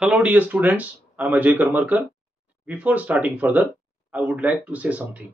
Hello dear students, I am Ajay Karmarkar. Before starting further, I would like to say something.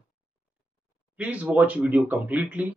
Please watch video completely.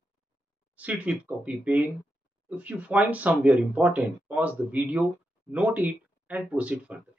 Sit with copy pen. If you find somewhere important, pause the video, note it and proceed further.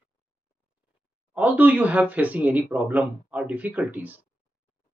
Although you have facing any problem or difficulties,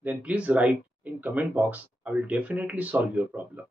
then please write in comment box. I will definitely solve your problem.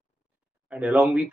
And along with,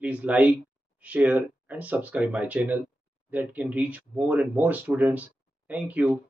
please like, share and subscribe my channel that can reach more and more students. Thank you.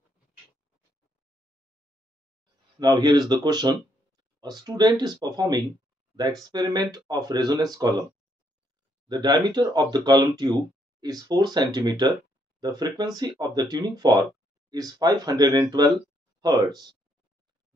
Now here is the question. A student is performing the experiment of resonance column. The diameter of the column tube is 4 cm. The frequency of the tuning fork is 512 Hz.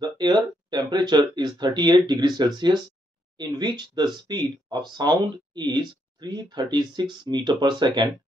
The air temperature is 38 degrees Celsius in which the speed of sound is 336 meter per second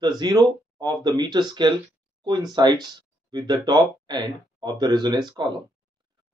the zero of the meter scale coincides with the top end of the resonance column.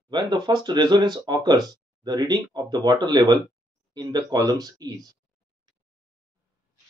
When the first resonance occurs, the reading of the water level in the columns is.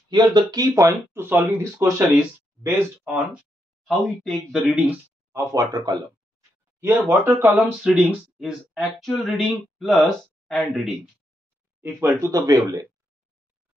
Here the key point to solving this question is based on how we take the readings of water column. Here water columns readings is actual reading plus and reading equal to the wavelength.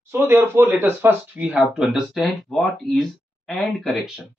So therefore, let us first we have to understand what is end correction.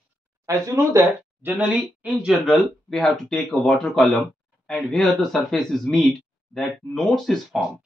As you know that generally in general we have to take a water column and where the surface is meet that nodes is formed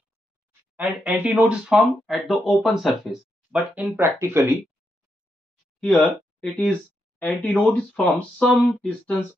and antinode is formed at the open surface. But in practically here it is antinode is formed some distance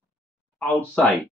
outside.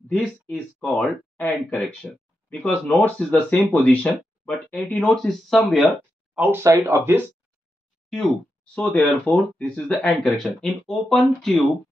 This is called end correction because nodes is the same position but antinodes is somewhere outside of this tube. So therefore, this is the end correction. In open tube,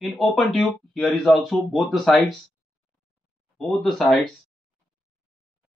in open tube, here is also both the sides, both the sides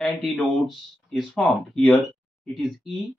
antinodes is formed. Here it is E,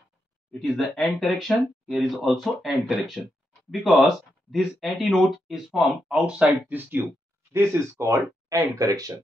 it is the end correction. Here is also end correction because this antinode is formed outside this tube. This is called end correction.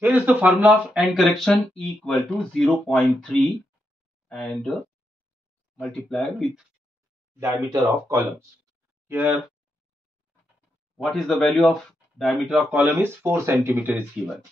Here is the formula of end correction equal to 0.3 and uh, multiply with diameter of columns. Here, what is the value of diameter of column is 4 centimeter is given.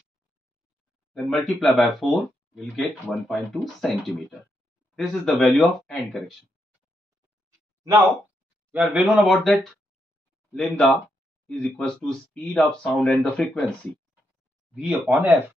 Then multiply by 4, we'll get 1.2 centimeter. This is the value of end correction. Now, we are well known about that lambda is equals to speed of sound and the frequency v upon f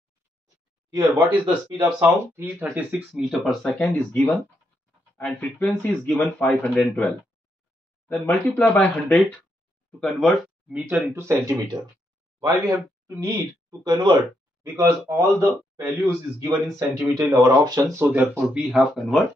here, what is the speed of sound? 336 meter per second is given and frequency is given 512. Then multiply by 100 to convert meter into centimeter. Why we have to need to convert? Because all the values is given in centimeter in our option. So therefore we have convert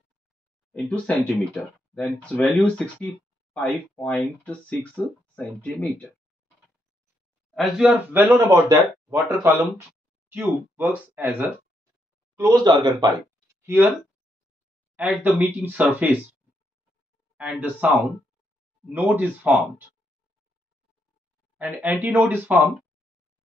into centimeter. Then its value is 65.6 centimeter. As you are well known about that, water column tube works as a closed organ pipe. Here, at the meeting surface and the sound, node is formed. And antinode is formed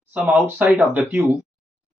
some outside of the tube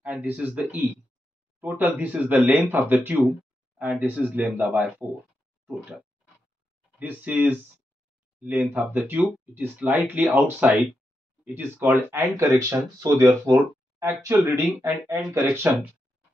and this is the E. Total, this is the length of the tube and this is lambda by 4 total. This is length of the tube. It is slightly outside. It is called end correction. So therefore, actual reading and end correction.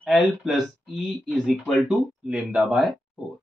L plus E is equal to lambda by 4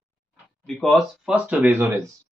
because first resonance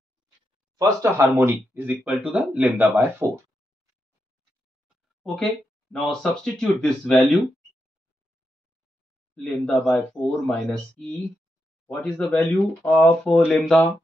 first harmonic is equal to the lambda by 4 okay now substitute this value lambda by 4 minus E. What is the value of uh, lambda?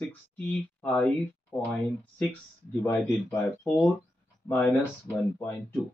65.6 divided by 4 minus 1.2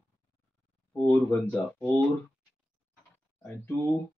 4 ones are 4 and 2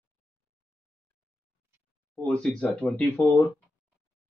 4 6 are 24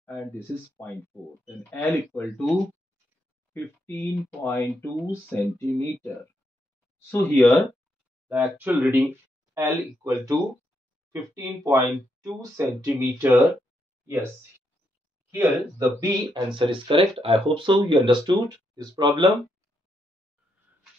and this is 0.4 then L equal to 15.2 centimeter. So here the actual reading L equal to 15.2 centimeter. Yes. Here the B answer is correct. I hope so. You understood this problem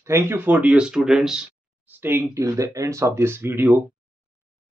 Thank you for dear students staying till the ends of this video.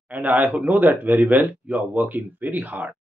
And I know that very well you are working very hard.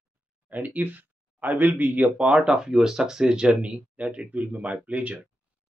And if I will be a part of your success journey, that it will be my pleasure.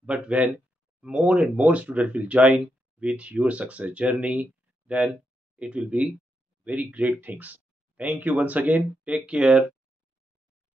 But when more and more students will join with your success journey, then it will be very great things. Thank you once again. Take care.